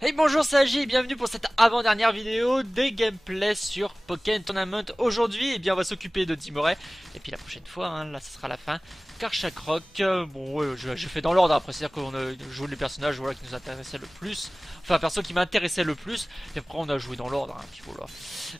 Hey bonjour c'est Agi et bienvenue pour cette avant-dernière vidéo des gameplays sur Pokémon Tournament. Aujourd'hui, eh bien on va s'occuper de Timoret et puis la prochaine fois, hein, là ce sera la fin. Car chaque rock, euh, bon ouais, je, fais dans l'ordre après, c'est-à-dire qu'on a joué les personnages voilà, qui nous intéressaient le plus. Enfin, perso qui m'intéressait le plus. Et après on a joué dans l'ordre, hein, voilà.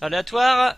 Aléatoire.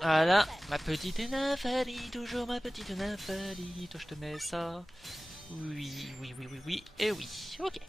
Voilà, ma petite Nafali, toujours ma petite Nafali. Toi je te mets ça. Oui, oui, oui, oui, oui, et oui, ok.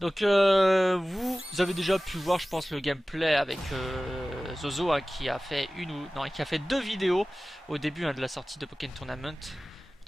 Donc euh, vous, vous, avez déjà pu voir, je pense, le gameplay avec euh, Zozo hein, qui a fait une ou non, qui a fait deux vidéos au début hein, de la sortie de Pokémon Tournament.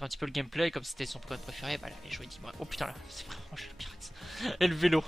Un petit peu le gameplay, comme c'était son Pokémon préféré, bah elle avait joué 10 mois. Oh putain là, c'est vraiment je le pirate. Et le vélo.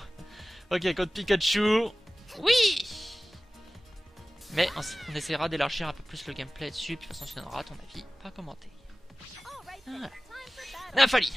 Ok, code Pikachu. Oui. Mais on, on essaiera d'élargir un peu plus le gameplay dessus. Puis de toute façon, tu donneras ton avis par commentaire. Ah. Nafali.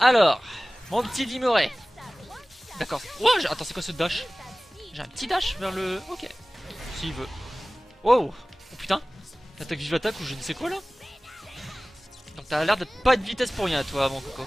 Alors, mon petit Dimoré. D'accord. Oh, attends, c'est quoi ce dash? J'ai un petit dash vers le... Ok. S'il veut. Wow. Oh putain. Attaque vive attaque ou je ne sais quoi là? Donc t'as l'air de pas de vitesse pour rien toi mon coco.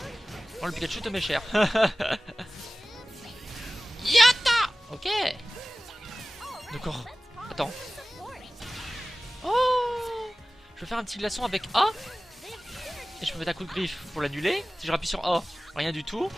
Oh le Pikachu te met cher. Yata Ok. D'accord. Attends. Oh Je vais faire un petit glaçon avec A et je peux mettre un coup de griffe pour l'annuler. Si je rappuie sur A, rien du tout.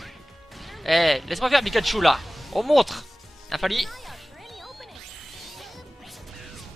Eh, laisse-moi faire Pikachu là. On montre. Infali.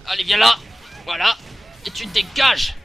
Allez, viens là. Voilà. Et tu dégages.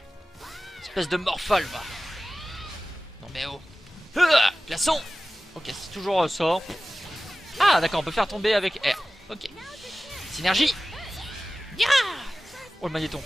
Espèce de morphale, va. Non mais oh. Ah, glaçon. Ok, c'est toujours ça. Ah, d'accord, on peut faire tomber avec R. Ok. Synergie. Oh, le magnéton.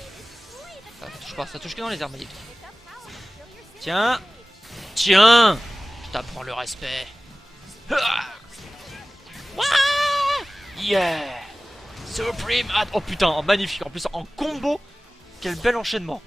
Ça, ça touche pas, ça touche que dans les airs, magnéton. Tiens Tiens Je t'apprends le respect. Yeah Supreme Oh putain, magnifique. En plus, en combo. Quel bel enchaînement.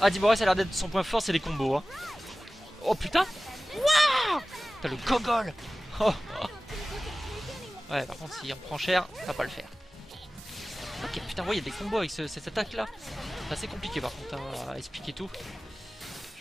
Ah, Dimoré, ça a l'air d'être son point fort, c'est les combos. Hein. Oh putain T'as le gogol Ouais, par contre, s'il reprend cher, ça va pas le faire. Ok, putain, ouais, il y a des combos avec cette attaque là. C'est assez compliqué par contre à expliquer tout.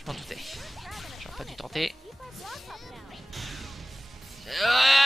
Je m'en doutais. J'aurais pas dû tenter.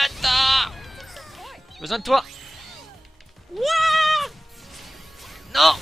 Attends. Besoin de toi. Non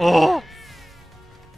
Oh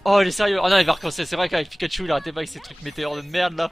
Oh il est sérieux. Oh non il va recasser. C'est vrai qu'avec Pikachu il arrêtait pas avec ces trucs météores de merde là.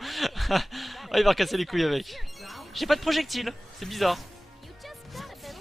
Oh il va recasser les couilles avec. J'ai pas de projectile. C'est bizarre.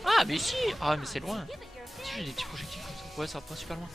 Ah mais si. Ah mais c'est loin. Si j'ai des petits projectiles comme ça. Ouais ça va pas super loin.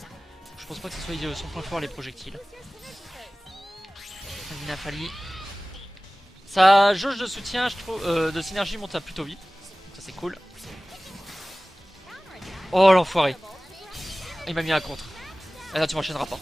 Je pense pas que ce soit son point fort les projectiles Nafali. Sa jauge de soutien, je trouve, euh, de synergie monte plutôt vite. Donc ça c'est cool. Oh l'enfoiré. Il m'a mis un contre. Ah là tu m'enchaîneras pas.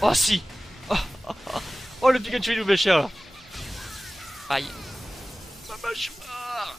Oh si oh, oh, le Pikachu il nous met cher là. Aïe. Ma mâchoire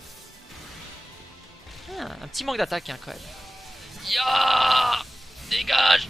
ah, Un petit manque d'attaque hein, quand même. Ya Dégage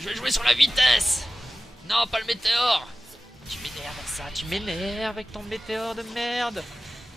Je vais jouer sur la vitesse Non, pas le météore tu m'énerves avec ça, tu m'énerves avec ton météore de merde.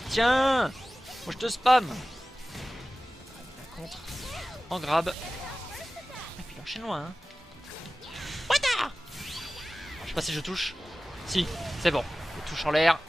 Tiens Moi je te spam Contre. En grab. Et puis il enchaîne loin, hein. Wata Je sais pas si je touche. Si, c'est bon. Je touche en l'air.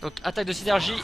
Donc attaque de synergie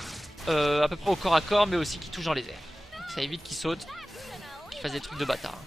euh, à peu près au corps à corps, mais aussi qui touche dans les airs. Ça évite qu'il saute, qu'il fasse des trucs de bâtard.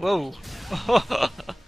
Wow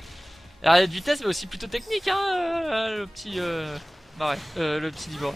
Arrêt de vitesse, mais aussi plutôt technique, hein, euh, le petit... Euh... Bah ouais, euh, le petit Divor.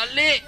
Allez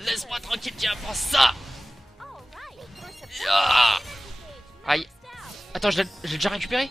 Laisse-moi tranquille, tiens, prends ça Aïe. Attends, je l'ai déjà récupéré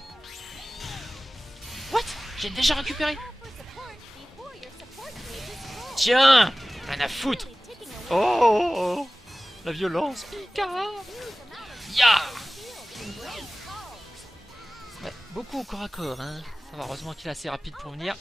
What? J'ai déjà récupéré Tiens Rien à foutre Oh. La violence Pika Ya beaucoup au corps à corps, hein. Ça va, heureusement qu'il est assez rapide pour venir.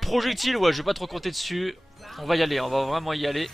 Projectile, ouais, je vais pas trop compter dessus. On va y aller, on va vraiment y aller.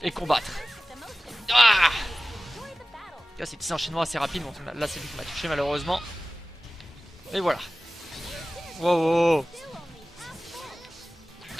Et combattre. Ah Là, c'est petit enchaînement assez rapide. Bon, là, c'est lui qui m'a touché, malheureusement. Et voilà. Wow,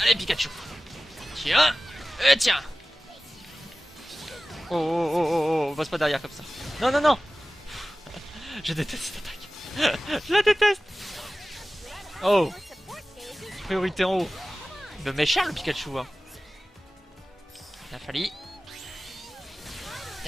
Allez, Pikachu. Tiens. Et tiens. Oh, oh, oh, oh, oh, passe pas derrière comme ça. Non, non, non. Je déteste cette attaque. Je la déteste Oh Priorité en haut. Il me met cher le Pikachu. Hein. Il a fallu.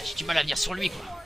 J'ai du mal à venir sur lui quoi.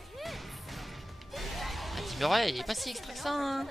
Ah, Timuray, il est pas si extrait que ça. Hein.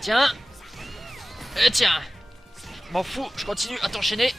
Tiens Et tiens M'en fous, je continue à t'enchaîner.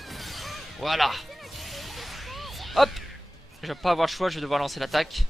Voilà. Hop Je vais pas avoir le choix, je vais devoir lancer l'attaque.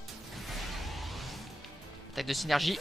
Attaque de synergie.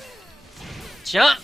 Tiens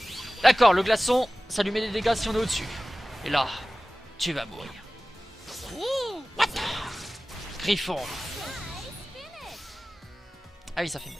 D'accord, le glaçon, ça lui met des dégâts si on est au-dessus. Et là, tu vas mourir. What Griffon. Ah oui, ça fait mal.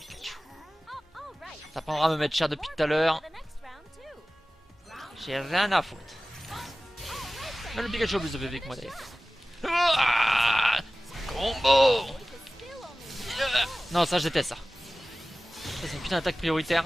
Ça prendra à me mettre cher depuis tout à l'heure. J'ai rien à foutre. Le Pikachu a plus de bébé que moi d'ailleurs. Ah Combo Non, ça je déteste ça. C'est une putain d'attaque prioritaire.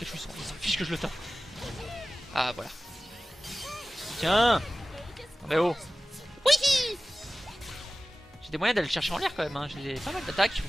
Le Pikachu il s'en fiche que je le tape. Ah voilà. Tiens Mais oh Oui J'ai des moyens d'aller le chercher en l'air quand même, hein. j'ai pas mal d'attaques.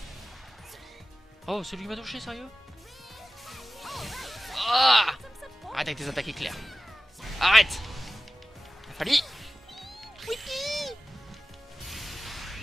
Oh, celui qui m'a touché, sérieux? Ah Arrête avec tes attaques éclairs. Arrête Fallu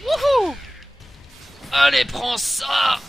Wouhou Allez, prends ça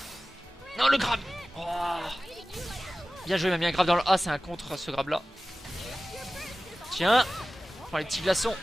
Non, le grab. Bien joué, m'a mis grab dans le A, c'est un contre ce grab là. Tiens Prends les petits glaçons.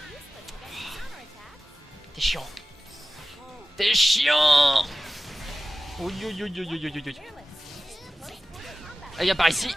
T'es chiant. T'es chiant. Ah, il par ici.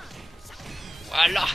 Voilà.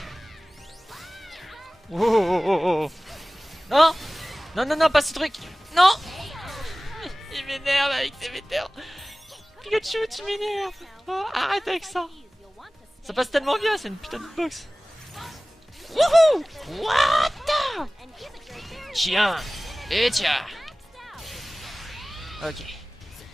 Oh, oh, oh, oh. Non Non, non, non, pas ce truc Non Il m'énerve avec ses météores Pikachu, tu m'énerves oh, Arrête avec ça Ça passe tellement bien, c'est une putain de box Wouhou! What Tiens. Et tiens. Ok.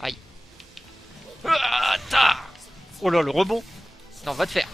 Aïe. Oh là, le rebond. Non, va te faire.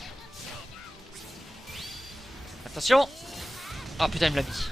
Attention. Oh putain, il me l'a mis.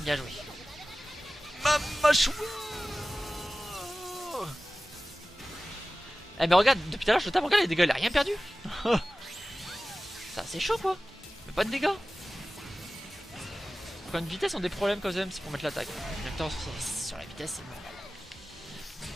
Bien joué. Maman Eh mais regarde, depuis tout à l'heure je tape, regarde les dégâts, il a rien perdu Ça c'est chaud quoi Mais pas de dégâts Quand une vitesse ont des problèmes quand même, c'est pour mettre l'attaque. En même temps sur la vitesse c'est normal.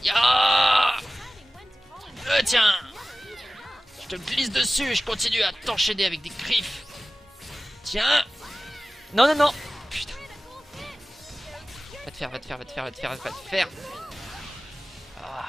Ya euh, Tiens Je te glisse dessus et je continue à t'enchaîner avec des griffes Tiens Non non non Va te faire, va te faire, va te faire, va te faire, va te faire. Ah.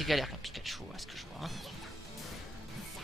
C'est galère quand Pikachu, à ce que je vois. Hein.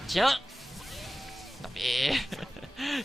Tiens Non mais...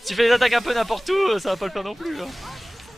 si tu fais des attaques un peu n'importe où, ça va pas le faire non plus. Hein.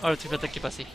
Oh le truc d'attaque qui est passé.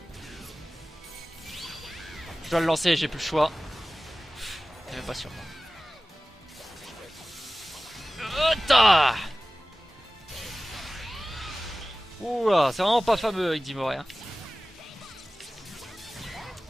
Je dois le lancer, j'ai plus le choix. Il même pas sur moi. Oula, c'est vraiment pas fameux avec Dimoré. Hein.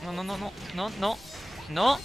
Non, non, non, non, non, non, non.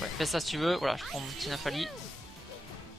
Ouais, fais ça si tu veux. Voilà, je prends mon petit Nafali.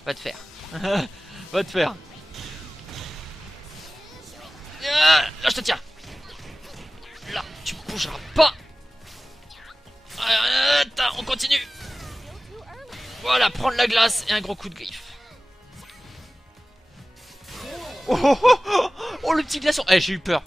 Va te faire. Va te faire. Ah, là, je te tiens. Là, tu bougeras pas. On continue. Voilà, prendre la glace et un gros coup de griffe. Oh, oh, oh, oh, le petit glaçon Eh j'ai eu peur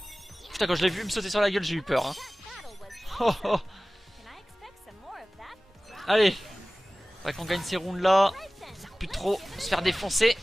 Putain quand je l'ai vu me sauter sur la gueule j'ai eu peur hein. oh, oh. Allez Faudrait qu'on gagne ces rounds là. Plus trop se faire défoncer.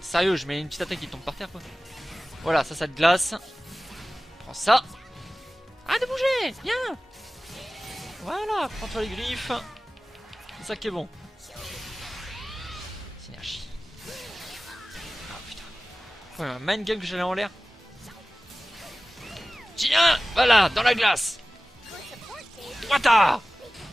Sérieux je mets une petite attaque qui tombe par terre quoi. Voilà ça ça te glace. Prends ça. Arrête de bouger. Viens. Voilà Prends-toi les griffes. C'est ça qui est bon. Ouais, un mind game que j'allais en l'air. Tiens Voilà, dans la glace. Wata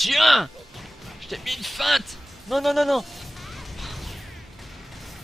Tiens Je t'ai mis une feinte Non, non, non, non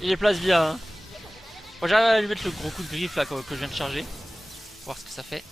Il les place bien, hein. Bon, j'arrive à lui mettre le gros coup de griffe là que, je viens de charger. Voir ce que ça fait.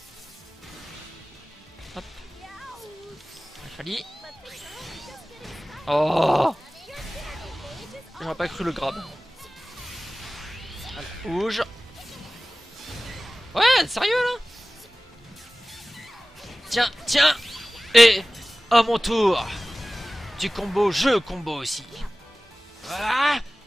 Hop. Fallu. Oh J'aurais pas cru le grab. Rouge. Ouais, sérieux là? Tiens, tiens Et à mon tour Tu combo, je combo aussi.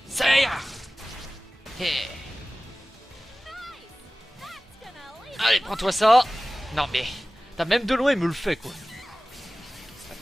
Ça ira. Eh. Allez, prends-toi ça. Non mais, t'as même de loin, il me le fait quoi.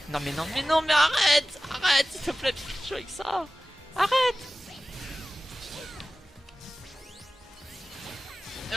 Non mais non mais non mais arrête Arrête s'il te plaît, je avec ça Arrête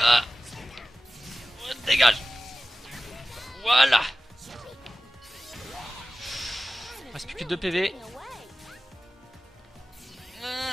ah. Dégage Voilà Il reste plus que 2 PV.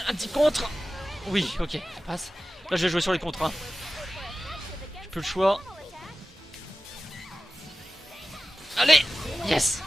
Un petit contre Oui, ok, passe. Là je vais jouer sur les contres. Hein. J'ai plus le choix. Allez Yes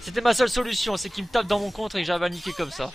C'était ma seule solution, c'est qu'il me tape dans mon contre et que j'arrive à niquer comme ça.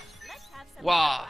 Waouh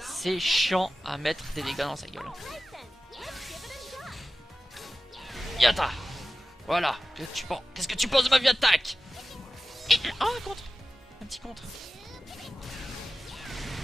C'est chiant à mettre des dégâts dans sa gueule. Yata Voilà Qu'est-ce que tu penses? De ma vie attaque? Oh un contre Un petit contre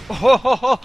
Oh oh oh, oh.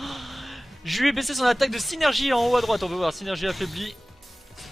Je lui ai baissé son attaque de synergie en haut à droite, on peut voir, synergie affaiblie.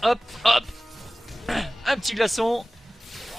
Hop, hop un petit glaçon.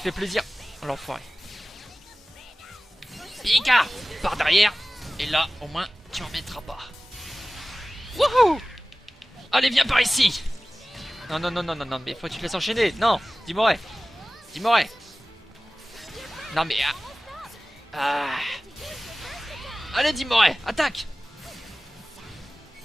Fait plaisir. L'enfoiré. Pika Par derrière. Et là, au moins, tu en mettras pas. Wouhou Allez, viens par ici Non, non, non, non, non, non, mais faut que tu te laisses enchaîner. Non Dis-moi. Dis-moi. Non, mais... Ah. ah. Allez. Attaque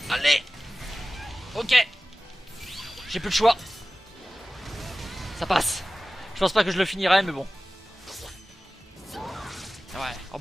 Allez Ok J'ai plus le choix. Ça passe. Je pense pas que je le finirai, mais bon. Ouais. Oh,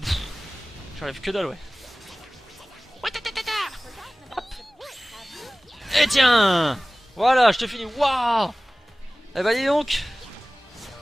J'enlève que dalle, ouais. Et tiens Voilà, je te finis. Waouh Eh bah dis donc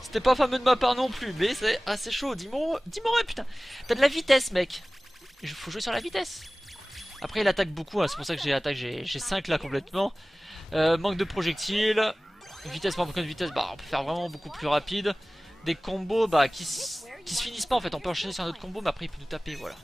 C'était pas fameux de ma part non plus, mais c'est assez chaud. Dis-moi, dis-moi, putain. T'as de la vitesse, mec. Il faut jouer sur la vitesse. Après, il attaque beaucoup, hein. c'est pour ça que j'ai attaque, j'ai 5 là complètement. Euh, manque de projectiles. Vitesse par de vitesse, bah on peut faire vraiment beaucoup plus rapide. Des combos bah qui, qui se finissent pas en fait, on peut enchaîner sur un autre combo mais après il peut nous taper, voilà.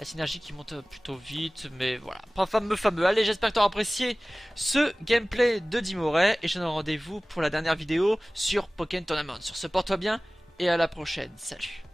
La synergie qui monte plutôt vite, mais voilà. Pas fameux fameux. Allez, j'espère que tu as apprécié ce gameplay de Dimoret. Et je donne rendez-vous pour la dernière vidéo sur Pokémon Tournament. Sur ce, porte-toi bien et à la prochaine. Salut